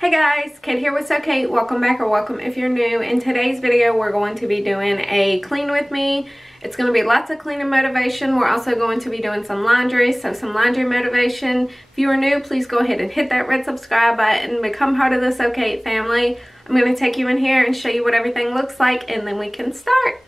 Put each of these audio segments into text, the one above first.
Hey guys, Kate here with So Kate. Welcome back or welcome if you're new. In today's video, we're going to be doing a clean with me. It's going to be lots of cleaning motivation. We're also going to be doing some laundry, so some laundry motivation. If you are new, please go ahead and hit that red subscribe button. Become part of the So Kate family. I'm going to take you in here and show you what everything looks like and then we can start.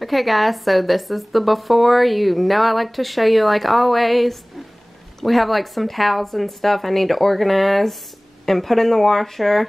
Okay guys, so this is the before. You know I like to show you like always. We have like some towels and stuff I need to organize and put in the washer.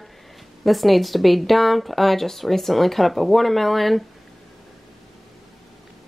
This needs to be dumped. I just recently cut up a watermelon.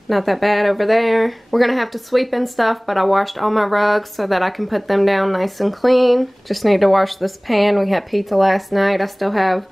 Not that bad over there. We're to have to sweep and stuff, but I washed all my rugs so that I can put them down nice and clean. Just need to wash this pan. We had pizza last night. I still have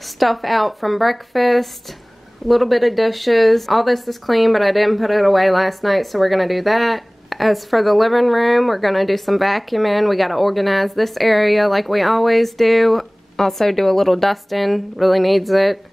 stuff out from breakfast. A little bit of dishes. All this is clean, but I didn't put it away last night, so we're to do that. As for the living room, we're going to do some vacuuming. We got to organize this area like we always do. Also do a little dusting, really needs it.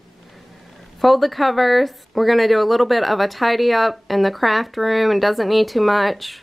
Fold the covers. We're going to do a little bit of a tidy up in the craft room and doesn't need too much.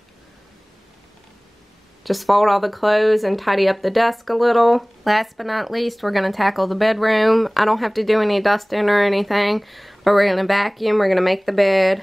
Just fold all the clothes and tidy up the desk a little. Last but not least, we're going to tackle the bedroom. I don't have to do any dusting or anything, but we're going to vacuum. We're going to make the bed.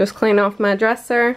Just clean off my dresser.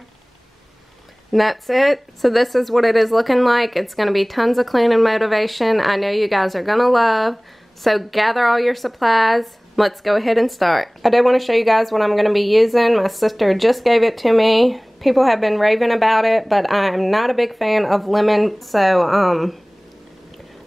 And that's it. So this is what it is looking like. It's going to be tons of cleaning motivation. I know you guys are going to love. So gather all your supplies. Let's go ahead and start. I did want to show you guys what I'm going to be using. My sister just gave it to me. People have been raving about it, but I'm not a big fan of lemon. So, um,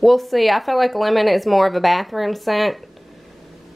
we'll see. I feel like lemon is more of a bathroom scent.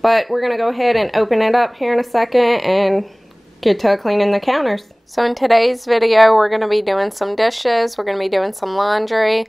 But we're going to go ahead and open it up here in a second and get to cleaning the counters. So in today's video, we're going to be doing some dishes. We're going to be doing some laundry.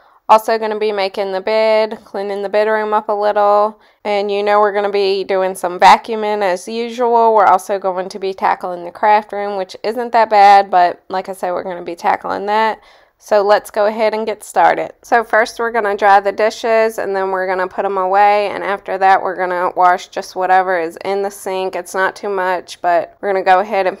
Also going to be making the bed, cleaning the bedroom up a little. And you know we're going to be doing some vacuuming as usual. We're also going to be tackling the craft room, which isn't that bad. But like I said, we're going to be tackling that. So let's go ahead and get started. So first we're going to dry the dishes and then we're going to put them away and after that we're going to wash just whatever is in the sink. It's not too much but we're going to go ahead and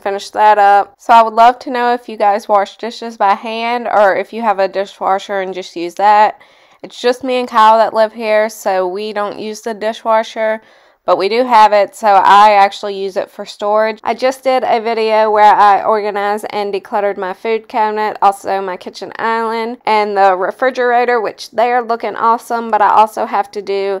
finish that up. So I would love to know if you guys wash dishes by hand or if you have a dishwasher and just use that. It's just me and Kyle that live here so we don't use the dishwasher but we do have it so I actually use it for storage. I just did a video where I organized and decluttered my food cabinet, also my kitchen island and the refrigerator which they are looking awesome but I also have to do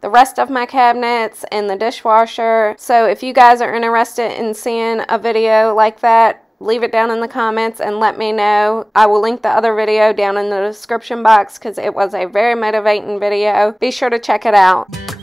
the rest of my cabinets and the dishwasher. So if you guys are interested in seeing a video like that leave it down in the comments and let me know. I will link the other video down in the description box because it was a very motivating video. Be sure to check it out.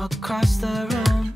Across the room.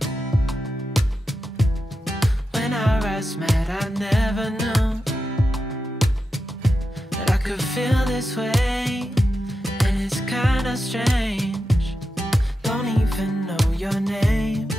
When our eyes met I never knew That I could feel this way. And it's kinda strange. Don't even know your name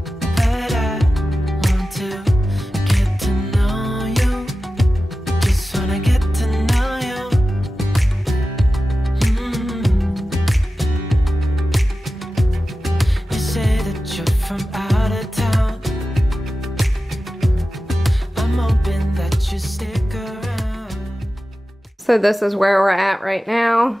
So this is where we're at right now.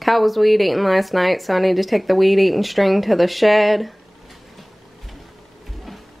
Kyle was weed eating last night, so I need to take the weed eating string to the shed.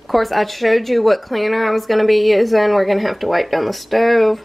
Of course, I showed you what cleaner I was going to be using. We're going to have to wipe down the stove.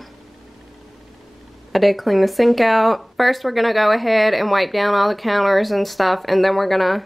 I did clean the sink out. First, we're going to go ahead and wipe down all the counters and stuff, and then we're going to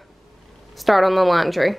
start on the laundry.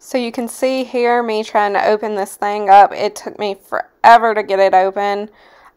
So you can see here me trying to open this thing up. It took me forever to get it open.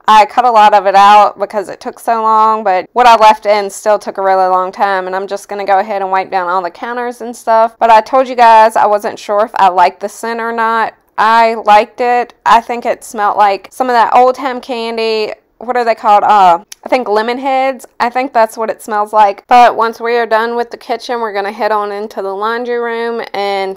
I cut a lot of it out because it took so long, but what I left in still took a really long time, and I'm just going to go ahead and wipe down all the counters and stuff. But I told you guys I wasn't sure if I liked the scent or not. I liked it. I think it smelled like some of that old time candy what are they called? Uh, I think lemon heads. I think that's what it smells like. But once we are done with the kitchen, we're going to head on into the laundry room and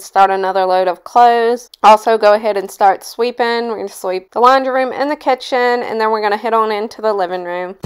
start another load of clothes. Also, go ahead and start sweeping. We're going to sweep the laundry room and the kitchen, and then we're going to head on into the living room.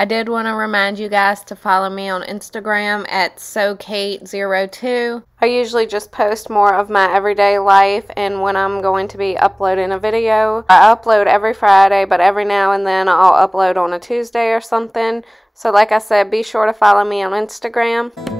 I did want to remind you guys to follow me on Instagram at SoKate02. I usually just post more of my everyday life and when I'm going to be uploading a video. I upload every Friday, but every now and then I'll upload on a Tuesday or something. So like I said, be sure to follow me on Instagram.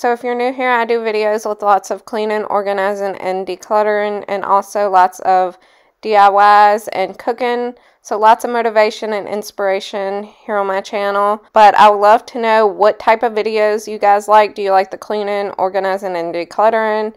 So if you're new here, I do videos with lots of cleaning, organizing, and decluttering, and also lots of DIYs and cooking. So lots of motivation and inspiration here on my channel. But I would love to know what type of videos you guys like. Do you like the cleaning, organizing, and decluttering?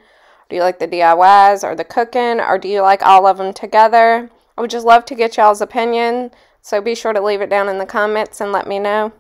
Do you like the DIYs or the cooking? Or do you like all of them together? I would just love to get y'all's opinion. So be sure to leave it down in the comments and let me know.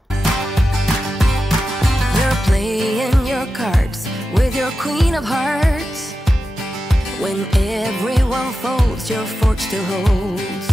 Queen of hearts. When everyone folds, your fork still holds.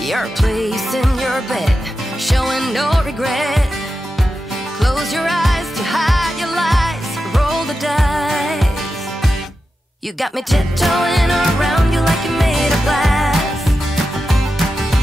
Your place in your bed, showing no regret. Close your eyes to hide your lies, roll the dice. You got me tiptoeing around you like you're made of glass.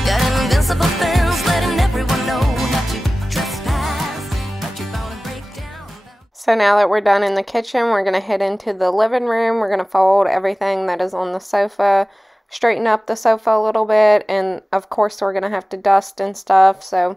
Got invincible fence, letting everyone know So now that we're done in the kitchen, we're going to head into the living room. We're going to fold everything that is on the sofa, straighten up the sofa a little bit, and of course we're going to have to dust and stuff. So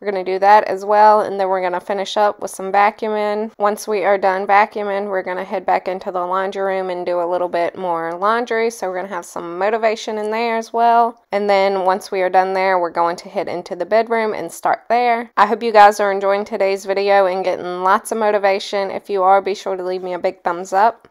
we're going to do that as well, and then we're going to finish up with some vacuuming. Once we are done vacuuming, we're going to head back into the laundry room and do a little bit more laundry. So we're going to have some motivation in there as well. And then once we are done there, we're going to head into the bedroom and start there. I hope you guys are enjoying today's video and getting lots of motivation. If you are, be sure to leave me a big thumbs up.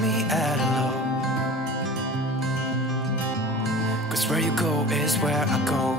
Me at hello Cause where you go is where I go.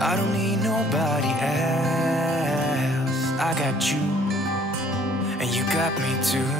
I don't need nobody else. I got you And you got me too.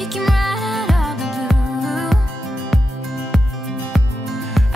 You can ride all the blue.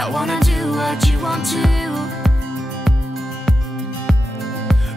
I wanna do what you want to.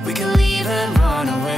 We can leave and run away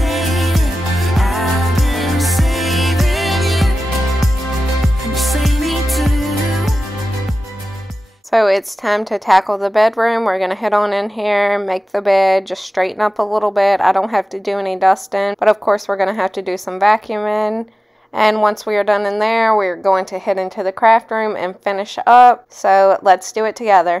So it's time to tackle the bedroom. We're going to head on in here, make the bed, just straighten up a little bit. I don't have to do any dusting, but of course we're going to have to do some vacuuming. And once we are done in there, we're going to head into the craft room and finish up. So let's do it together.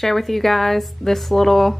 Share with you guys this little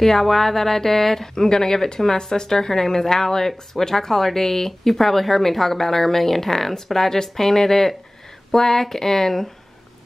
DIY that I did. I'm gonna give it to my sister. Her name is Alex, which I call her D. You probably heard me talk about her a million times, but I just painted it black and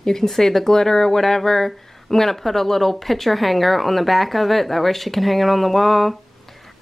you can see the glitter or whatever. I'm gonna put a little picture hanger on the back of it. That way she can hang it on the wall.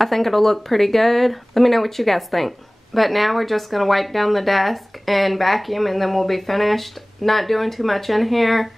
I think it'll look pretty good. Let me know what you guys think. But now we're just gonna wipe down the desk and vacuum and then we'll be finished. Not doing too much in here.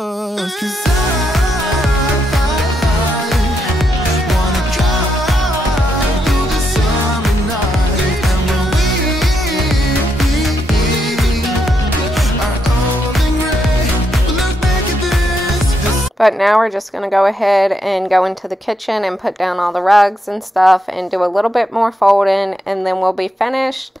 But now we're just gonna go ahead and go into the kitchen and put down all the rugs and stuff and do a little bit more folding and then we'll be finished.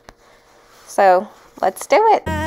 So let's do it.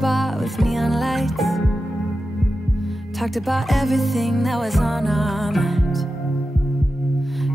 Bar with neon lights. Talked about everything that was on our minds.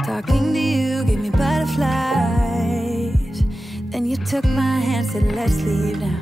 Talking to you gave me butterflies. Then you took my hand, said, Let's leave now.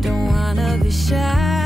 Don't wanna be shy.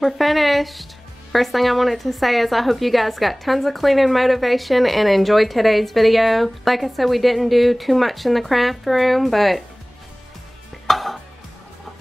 We're finished. First thing I wanted to say is I hope you guys got tons of cleaning motivation and enjoyed today's video. Like I said, we didn't do too much in the craft room, but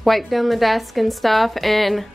wiped down the desk and stuff and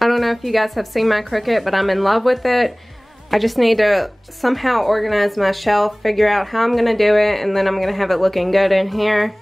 I don't know if you guys have seen my Cricut, but I'm in love with it. I just need to somehow organize my shelf, figure out how I'm going to do it, and then I'm going to have it looking good in here.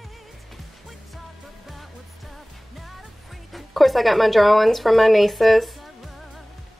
Of course, I got my drawings from my nieces.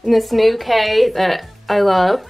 And this new K that I love.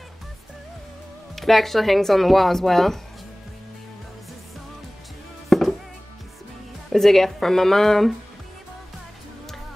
It actually hangs on the wall as well. It was a gift from my mom.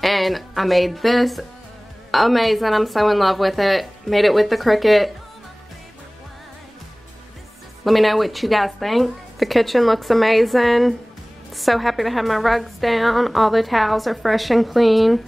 And I made this amazing. I'm so in love with it. Made it with the Cricut. Let me know what you guys think. The kitchen looks amazing. So happy to have my rugs down. All the towels are fresh and clean.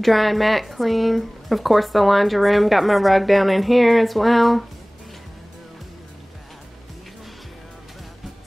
Dry and mat clean. Of course the laundry room. Got my rug down in here as well.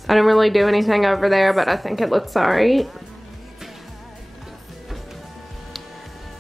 I didn't really do anything over there, but I think it looks alright.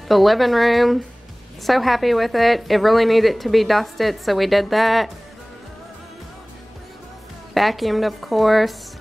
The living room, so happy with it. It really needed to be dusted, so we did that. Vacuumed, of course.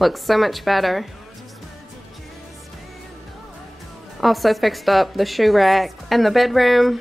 Looks so much better. Also fixed up the shoe rack and the bedroom.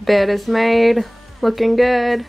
Bed is made, looking good.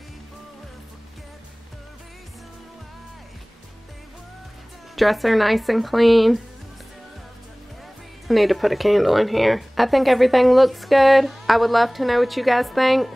dresser nice and clean. I need to put a candle in here. I think everything looks good. I would love to know what you guys think.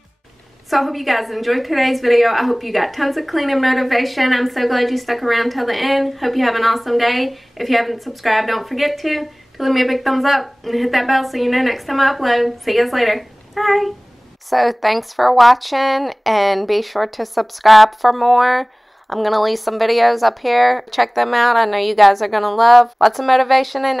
So I hope you guys enjoyed today's video. I hope you got tons of cleaning motivation. I'm so glad you stuck around till the end. Hope you have an awesome day. If you haven't subscribed, don't forget to. To leave me a big thumbs up and hit that bell so you know next time I upload. See you guys later. Bye. So thanks for watching and be sure to subscribe for more. I'm going to leave some videos up here. Check them out. I know you guys are going to love. Lots of motivation and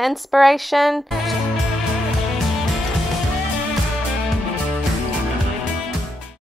inspiration.